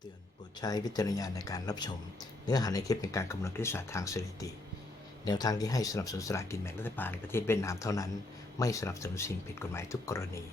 เตือนโปรดใช้วิจารณญาณในการรับชม เนื้อหาในคลิปเป็นการคำนวณคณิตศาสตร์ทางสถิติ แนวทางที่ให้สนับสนุนสลากกินแบ่งรัฐบาลในประเทศเวียดนามเท่านั้น ไม่สนับสนุนสิ่งผิดกฎหมายทุกกรณี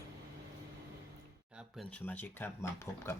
ครับเพื่อนสมาชิกครับมาพบกับ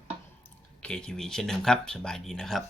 KTV เช่นเดิมครับ สบายดีนะครับ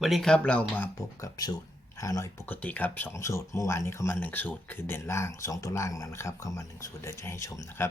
วันนี้ครับเรามาพบกับสูตร ฮานอยปกติครับสองสูตรเมื่อวานนี้เข้ามา 1 สูตร คือเด่นล่าง 2 ตัวล่างนะครับ เข้ามา 1 สูตรเดี๋ยวจะให้ชมนะครับ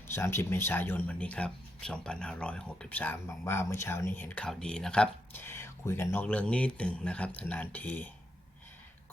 30 เมษายนวันนี้ครับ 2563หวังว่าเมื่อเช้านี้เห็นข่าวดีนะครับ คุยกันนอกเรื่องนิดหนึ่งนะครับนานที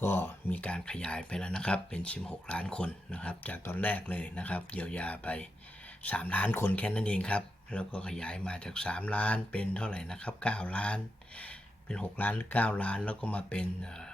ก็มีการขยายไปแล้วนะครับ เป็น 16 ล้านคนนะครับ จากตอนแรกเลยนะครับเยียวยาไป 3 ล้านคนแค่นั้นเองครับ แล้วก็ขยายมาจาก 3 ล้านเป็นเท่าไหร่นะครับ 9 ล้าน เป็น 6 ล้านหรือ 9 ล้าน แล้วก็มาเป็นเอ่อ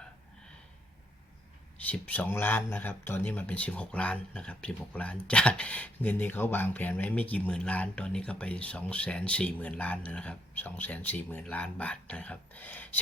12 ล้านนะครับ ตอนนี้มันเป็น 16 ล้านนะครับ 16 ล้าน จากเงินที่เขาวางแผนไว้ไม่กี่หมื่นล้าน ตอนนี้ก็ไป 2 4 0 0 0 0 ล้านนะครับ2 4 0 0 0 0 ล้านบาทนะครับ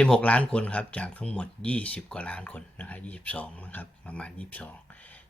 16 ล้านคนครับ จากทั้งหมด 20 กว่าล้านคนนะครับ22มั้งครับ ประมาณ 22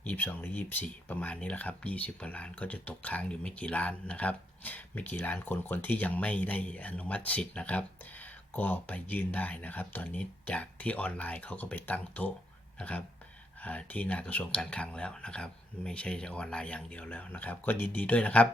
22 หรือ 24 ประมาณนี้แหละครับ 20 กว่าล้านก็จะตกค้างอยู่ไม่กี่ล้านนะครับ ไม่กี่ล้านคน คนที่ยังไม่ได้อนุมัติสิทธิ์นะครับ ก็ไปยื่นได้นะครับ ตอนนี้จากที่ออนไลน์เขาก็ไปตั้งโต๊ะนะครับ ที่หนากระทรวงการคลังแล้วนะครับ ไม่ใช่จะออนไลน์อย่างเดียวแล้วนะครับ ก็ยินดีด้วยนะครับ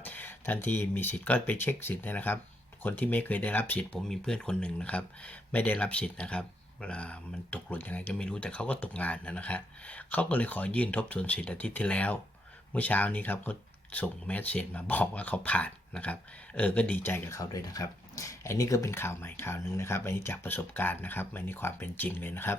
ท่านที่มีสิทธิ์ก็ไปเช็คสิทธิ์ได้นะครับ คนที่ไม่เคยได้รับสิทธิ์ผมมีเพื่อนคนหนึ่งนะครับ ไม่ได้รับสิทธิ์นะครับเวลามันตกหล่นยังไงก็ไม่รู้แต่เขาก็ตกงานนะนะครับเขาก็เลยขอยื่นทบทวนสิทธิ์อาทิตย์ที่แล้ว เมื่อเช้านี้ครับเขาส่งเมสเซจมาบอกว่าเขาผ่านนะครับ เออ ก็ดีใจกับเขาด้วยนะครับ อันนี้ก็เป็นข่าวใหม่ข่าวหนึ่งนะครับ อันนี้จากประสบการณ์นะครับ อันนี้ความเป็นจริงเลยนะครับ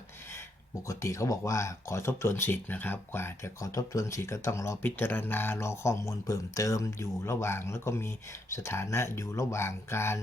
ปกติเขาบอกว่าขอทบทวนสิทธิ์นะครับ กว่าจะขอทบทวนสิทธิ์ก็ต้องรอพิจารณารอข้อมูลเพิ่มเติมอยู่ระหว่าง แล้วก็มีสถานะอยู่ระหว่างการ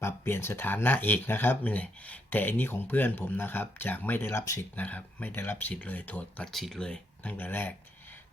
ปรับเปลี่ยนสถานะอีกนะครับนี่แต่อันนี้ของเพื่อนผมนะครับ จากไม่ได้รับสิทธิ์นะครับ ไม่ได้รับสิทธิ์เลยโทษตัดสิทธิ์เลยตั้งแต่แรก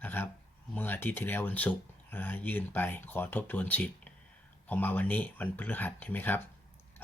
นะครับ เมื่ออาทิตย์ที่แล้ววันศุกร์ยื่นไปขอทบทวนสิทธิ์พอมาวันนี้วันพฤหัสใช่ไหมครับ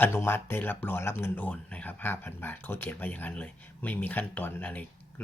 อนุมัติได้รับรอรับเงินโอนนะครับ5,000 บาทเขาเขียนไว้อย่างนั้นเลย ไม่มีขั้นตอนอะไร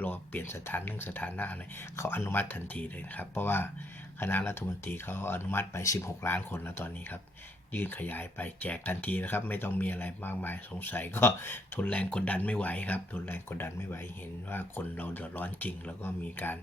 รอเปลี่ยนสถานเรื่องสถานะอะไรเขาอนุมัติทันทีเลยนะครับ เพราะว่าคณะรัฐมนตรีเขาอนุมัติไป 16 ล้านคนแล้วตอนนี้ครับ ยื่นขยายไปแจกทันทีนะครับ ไม่ต้องมีอะไรมากมายสงสัยก็ทนแรงกดดันไม่ไหวครับทนแรงกดดันไม่ไหวเห็นว่าคนเราเดือดร้อนจริง แล้วก็มีการ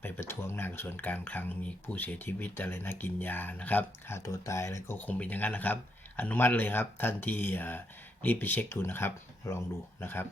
ไปประท้วงหน้ากระทรวงการคลังมีผู้เสียชีวิตอะไรนะกินยานะครับฆ่าตัวตายอะไรก็คงเป็นอย่างนั้นนะครับ อนุมัติเลยครับท่านที่รีบไปเช็คดูนะครับ ลองดูนะครับ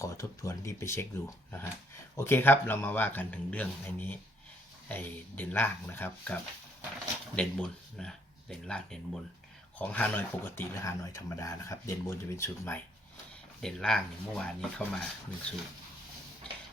ขอทบทวนรีบไปเช็คดูนะครับโอเคครับ เรามาว่ากันถึงเรื่องในนี้ไอเด่นล่างนะครับกับเด่นบนนะเด่นล่างเด่นบน ของฮานอยปกติและฮานอยธรรมดานะครับ เด่นบนจะเป็นสูตรใหม่ เด่นล่างเนี่ยเมื่อวานนี้เข้ามาหนึ่งสูตร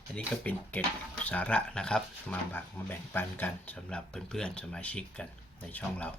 อันนี้ก็เป็นเกร็ดสาระนะครับ มาบักมาแบ่งปันกันสำหรับเพื่อนๆสมาชิกกันในช่องเรา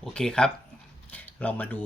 โอเคครับ เรามาดู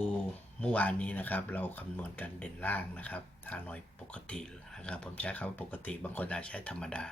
เมื่อวานนี้นะครับ เราคำนวณกันเด่นล่างนะครับฮานอยปกตินะครับ ผมใช้คำว่าปกติบางคนอาจใช้ธรรมดา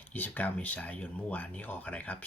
29 เมษายนเมื่อวานนี้ออกอะไรครับ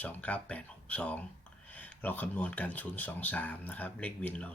29862 เราคำนวณกัน 023 นะครับ เลขวินเรา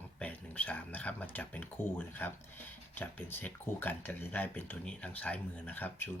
0642813 นะครับ มาจับเป็นคู่นะครับ จะเป็นเซตคู่กันจะได้เป็นตัวนี้ทางซ้ายมือนะครับ 0 0 0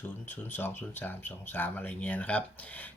0 2 0 3 2 3 อะไรเงี้ยนะครับ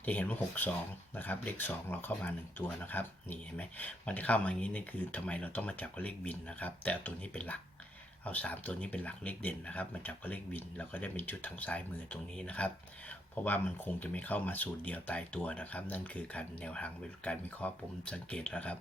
จะเห็นว่า 62 นะครับ เลข 2 เราเข้ามา 1 ตัวนะครับ นี่เห็นไหมมันจะเข้ามาอย่างนี้นี่คือทำไมเราต้องมาจับกับเลขบินนะครับ แต่เอาตัวนี้เป็นหลัก เอา 3 ตัวนี้เป็นหลักเลขเด่นนะครับ มาจับกับเลขบิน เราก็จะเป็นจุดทางซ้ายมือตรงนี้นะครับ เพราะว่ามันคงจะไม่เข้ามาสูตรเดียวตายตัวนะครับ นั่นคือการแนวทางการวิเคราะห์ผมสังเกตแล้วครับ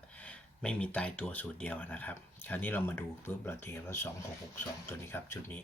ไม่มีตายตัวสูตรเดียวนะครับ คราวนี้เรามาดูปุ๊บเราจะเห็นว่า 2662 ตัวนี้ครับ ชุดนี้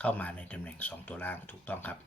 เข้ามาในตำแหน่ง 2 ตัวล่างถูกต้องครับ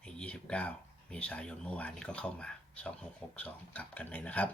ใน29เมษายนเมื่อวานนี้ก็เข้ามา 2662 กลับกันเลยนะครับ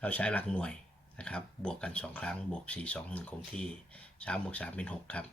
เราใช้หลักหน่วยนะครับ บวกกัน 2 ครั้ง บวก 4 2 1คงที่ 3 บวก 3 เป็น 6 ครับ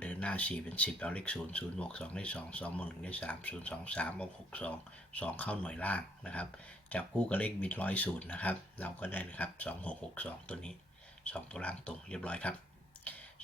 เดินหน้า 4 เป็น 10 เอาเลข 0 0บวก2ได้ 2 2บวก1ได้ 3 0 2 3บวก6 2 2 เข้าหน่วยล่างนะครับ จับคู่กับเลขบิดร้อยศูนย์นะครับ เราก็ได้เลยครับ 2662 ตัวนี้ 2 ตัวล่างตรงเรียบร้อยครับ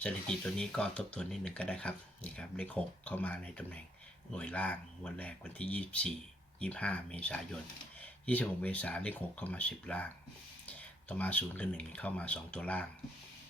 สถิติตัวนี้ก็ทบทวนนิดหนึ่งก็ได้ครับนี่ครับเลข 6 เข้ามาในตำแหน่งหน่วยล่างวันแรกวันที่ 24 25 เมษายน 26 เมษายนเลข 6 เข้ามา 10 ล่าง ต่อมา0กับ1เข้ามา 2 ตัวล่าง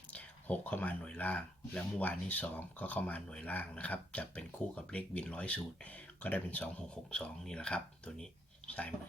6 เข้ามาหน่วยล่าง แล้วเมื่อวานนี้ 2 ก็เข้ามาหน่วยล่างนะครับจะเป็นคู่กับเลขบินร้อยสูตร ก็ได้เป็น 2662 นี่แหละครับ ตัวนี้ ซ้ายมือ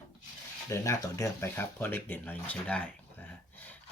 เดินหน้าต่อเนื่องไปครับเพราะเลขเด่นเรายังใช้ได้นะฮะ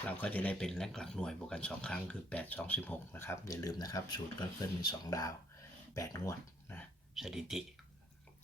เราก็จะได้เป็นแลกหลักหน่วยบวกกัน 2 ครั้งคือ 8 2 16 นะครับ อย่าลืมนะครับ สูตรก็ขึ้นเป็น 2 ดาว 8 งวดนะสถิติ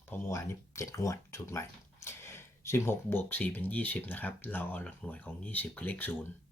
เพราะเมื่อวานนี้ 7 งวด สูตรใหม่ 16 บวก 4 เป็น 20 นะครับ เราเอาหลักหน่วยของ 20 คือเลข 0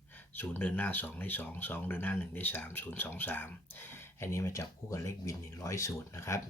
0 เดินหน้า 2 ได้ 2 2 เดินหน้า 1 ได้ 3 0 2 3 อันนี้มาจับคู่กับเลขบินอีกร้อยสูตรนะครับ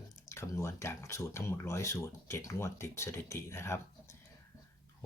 คำนวณจากสูตรทั้งหมดร้อยสูตร 7 งวดติดสถิตินะครับ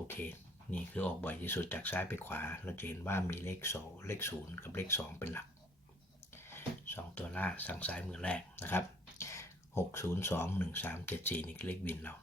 โอเค นี่คือออกบ่อยที่สุดจากซ้ายไปขวา เราจะเห็นว่ามีเลข2เลข0กับเลข 2 เป็นหลัก 2 ตัวหน้าสั่งซ้ายมือแรกนะครับ 6 0 2 1 3 7 4 นี่คือเลขบินเรา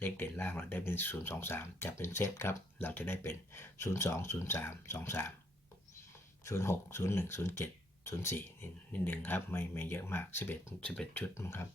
เลขเด่นล่างเราได้เป็น 0 2 3 จะเป็นเซตครับ เราจะได้เป็น 0 2 0 3 2 3 0 6 0 1 0 7 0 4นี่นิดหนึ่งครับ ไม่ไม่เยอะมาก 11 11 ชุดนะครับ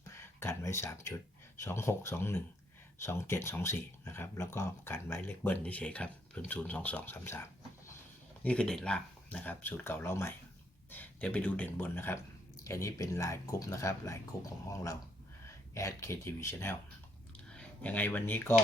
กันไว้ 3 ชุด 2 6 21 2724 นะครับ แล้วก็กันไว้เลขเบิ้ลเฉยๆครับ0 0 2 2 3 3 นี่คือเด่นล่างนะครับ สูตรเก่าเล่าใหม่ เดี๋ยวไปดูเด่นบนนะครับอันนี้เป็นลายกรุ๊ปนะครับลายกรุ๊ปของห้องเรา at KTV Channel ยังไงวันนี้ก็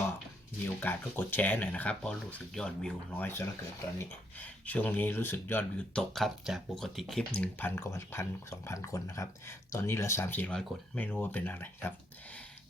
มีโอกาสก็กดแชร์หน่อยนะครับ เพราะรู้สึกยอดวิวน้อยซะเหลือเกินตอนนี้ ช่วงนี้รู้สึกยอดวิวตกครับ จากปกติคลิป 1,000กว่าพันสองพันคนนะครับ ตอนนี้เหลือ3 4 0 0คน ไม่รู้ว่าเป็นอะไรครับ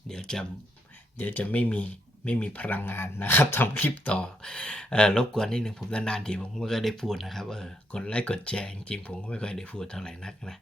เดี๋ยวจะ เดี๋ยวจะไม่มีไม่มีพลังงานนะครับทำคลิปต่ออรบกวนนิดนึงผมนานๆทีผมไม่เคยได้พูดนะครับเออกดไลค์กดแชร์จริงๆผมก็ไม่ค่อยได้พูดเท่าไหร่นักนะ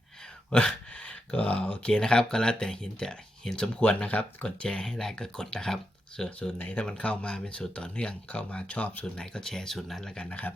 ก็โอเคนะครับ ก็แล้วแต่เห็นจะเห็นสมควรนะครับ กดแชร์ให้ได้ก็กดนะครับ ส่วนส่วนไหนถ้ามันเข้ามาเป็นสูตรต่อเนื่องเข้ามาชอบสูตรไหนก็แชร์สูตรนั้นแล้วกันนะครับ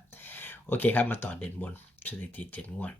โอเคครับมาต่อเด่นบนสถิติ7งวด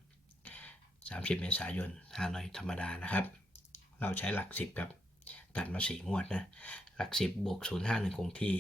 30 เมษายนฮานอยธรรมดานะครับ เราใช้หลัก 10ครับ ตัดมา4งวดนะ หลัก10บวก0 5 1คงที่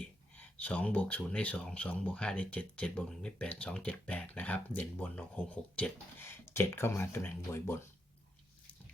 2บวก0ได้2 2บวก5ได้7 7บวก1ได้8 2 7 8นะครับ เด่นบนออก6 6 7 7เข้ามาตำแหน่งหน่วยบน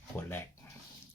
หัวแรก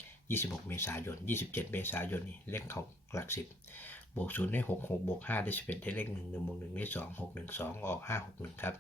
26 เมษายน 27 เมษายนนี่เลขเขาหลัก 10 บวก 0 ได้ 6 6 บวก 5 ได้ 11 ได้เลข 1 1บวก1ได้ 2 6 1 2 ออก 5 6 1 ครับ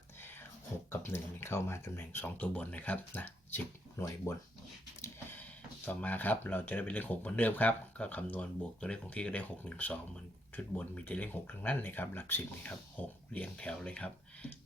6 กับ1นี่เข้ามาตำแหน่ง 2 ตัวบนนะครับนะ10 หน่วยบน ต่อมาครับเราจะได้เป็นเลข6เหมือนเดิมครับ ก็คำนวณบวกตัวเลขของที่ก็ได้6 1 2เหมือนชุดบนมีแต่เลข6ทั้งนั้นเลยครับหลัก10นี่ครับ6เรียงแถวเลยครับ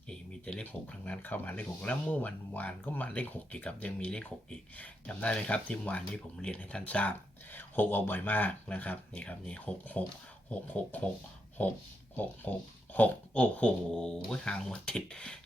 นี่มีแต่เลข6ทั้งนั้นเข้ามาเลข6แล้วเมื่อวันวานก็มาเลข6อีกครับยังมีเลข6อีกจำได้ไหมครับที่เมื่อวานนี้ผมเรียนให้ท่านทราบ6ออกบ่อยมากนะครับนี่ครับนี่6 6 6 6 6 6 6 6 6โอ้โหหางหมดติด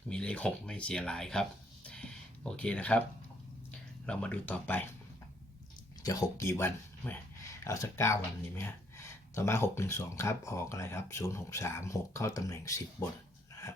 มีเลข6ไม่เสียหลายครับ โอเคนะครับ เรามาดูต่อไป จะ6กี่วันแหมเอาสัก9วันดีไหมฮะต่อมา6 1 2ครับ ออกอะไรครับ0 6 3 6เข้าตำแหน่ง10บนนะครับ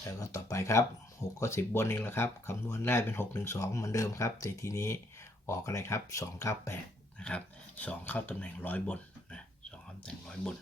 แล้วก็ต่อไปครับ6ก็10บนเองแล้วครับคำนวณได้เป็น6 1 2เหมือนเดิมครับแต่ทีนี้ออกอะไรครับ2 9 8นะครับ2เข้าตำแหน่ง100บนนะ2เข้าตำแหน่ง100บน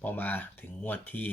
พอมาถึงงวดที่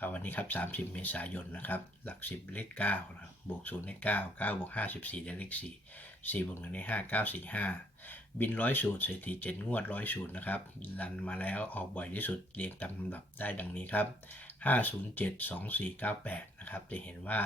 ครับวันนี้ครับ 30 เมษายนนะครับ หลัก 10 เลข9นะครับ บวก0ได้9 9บวก5 14ได้เลข 4 4บวก1ได้5 9 4 5 บินร้อยสูตรสถิติ7งวดร้อยสูตรนะครับรันมาแล้วออกบ่อยที่สุดเรียงตามลำดับได้ดังนี้ครับ 507 2498 นะครับ จะเห็นว่า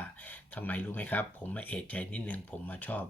ทำไมรู้ไหมครับ ผมมาเอะใจนิดนึง ผมมาชอบ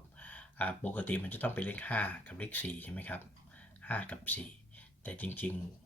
อปกติมันจะต้องเป็นเลข 5 กับเลข 4 ใช่ไหมครับ 5 กับ 4 แต่จริงๆ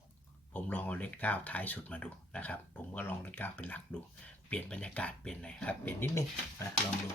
ผมลองเอาเลข9ท้ายสุดมาดูนะครับ ผมก็ลองเลข9เป็นหลักดู เปลี่ยนบรรยากาศเปลี่ยนอะไรครับ เปลี่ยนนิดนึงนะลองดู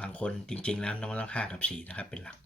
บางคนจริง ๆ แล้วต้องต้อง5กับ4นะครับเป็นหลัก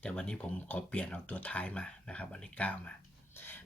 แต่วันนี้ผมขอเปลี่ยนเอาตัวท้ายมานะครับเอาเลข9มา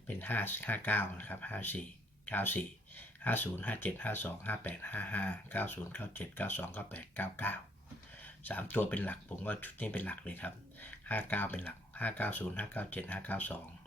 เป็น5 59นะครับ54 94 50 57 52 58 55 90 97 92 98 99สามตัวเป็นหลักผมว่าชุดนี้เป็นหลักเลยครับ59เป็นหลัก590 597 592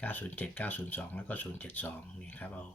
907 902 แล้วก็ 072 นี่ครับเอา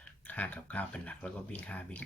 5 กับ 9 เป็นหลักแล้วก็วิ่ง 5 วิ่ง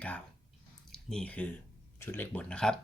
9 นี่คือชุดเลขบนนะครับ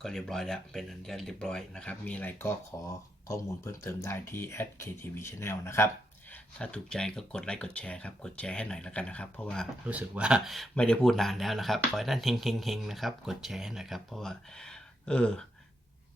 ก็เรียบร้อยแล้ว เป็นอันเรียบร้อยนะครับ มีอะไรก็ขอข้อมูลเพิ่มเติมได้ที่ @ktv channel นะครับถ้าถูกใจก็กดไลค์กดแชร์ครับ กดแชร์ให้หน่อยแล้วกันนะครับ เพราะว่ารู้สึกว่าไม่ได้พูดนานแล้วนะครับ ขอให้ท่านเฮงเฮงเฮงนะครับ กดแชร์ให้หน่อยครับ เพราะว่า เออ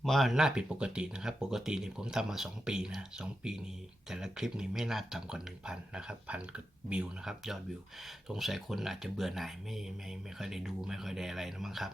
ว่าน่าผิดปกตินะครับ ปกตินี่ผมทำมา 2 ปีนะสองปีนี้ แต่ละคลิปนี้ไม่น่าต่ำกว่า1,000นะครับพันกับวิวนะครับ ยอดวิว สงสัยคนอาจจะเบื่อหน่ายไม่ไม่ไม่ค่อยได้ดูไม่ค่อยได้อะไรนะมั้งครับ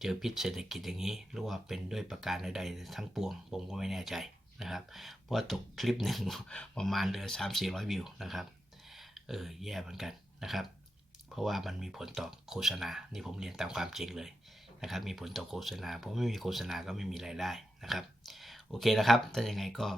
เจอพิษเศรษฐกิจอย่างนี้ หรือว่าเป็นด้วยประการใดๆทั้งปวง ผมก็ไม่แน่ใจนะครับ เพราะว่าตกคลิปหนึ่งประมาณเหลือ3 4 0 0วิวนะครับ เออแย่เหมือนกันนะครับ เพราะว่ามันมีผลต่อโฆษณา นี่ผมเรียนตามความจริงเลย นะครับ มีผลต่อโฆษณา เพราะไม่มีโฆษณาก็ไม่มีรายได้นะครับ โอเคนะครับ ถ้ายังไงก็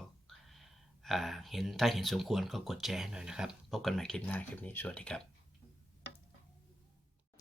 เห็นถ้าเห็นสมควรก็กดแชร์ให้หน่อยนะครับ พบกันใหม่คลิปหน้าคลิปนี้ สวัสดีครับ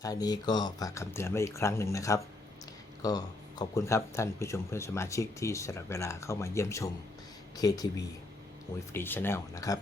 ท้ายนี้ก็ฝากคำเตือนไว้อีกครั้งหนึ่งนะครับ ก็ขอบคุณครับท่านผู้ชมเพื่อนสมาชิกที่สละเวลาเข้ามาเยี่ยมชม KTV มวยฟรีชาแนลนะครับ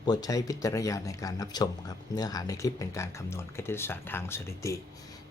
โปรดใช้พิจารณาในการรับชมครับ เนื้อหาในคลิปเป็นการคำนวณคณิตศาสตร์ทางสถิติ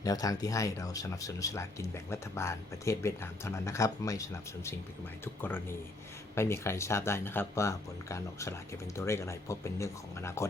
แนวทางที่ให้เราสนับสนุนสลากกินแบ่งรัฐบาลประเทศเวียดนามเท่านั้นนะครับ ไม่สนับสนุนสิ่งผิดกฎหมายทุกกรณี ไม่มีใครทราบได้นะครับ ว่าผลการออกสลากจะเป็นตัวเลขอะไร เพราะเป็นเรื่องของอนาคต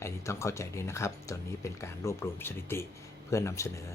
อันนี้ต้องเข้าใจด้วยนะครับ ตอนนี้เป็นการรวบรวมสถิติเพื่อนำเสนอ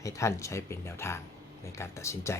ให้ท่านใช้เป็นแนวทางในการตัดสินใจ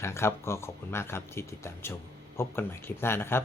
ครั้งครับก็ขอบคุณมากครับที่ติดตามชม พบกันใหม่คลิปหน้านะครับ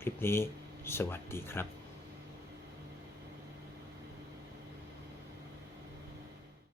คลิปนี้สวัสดีครับ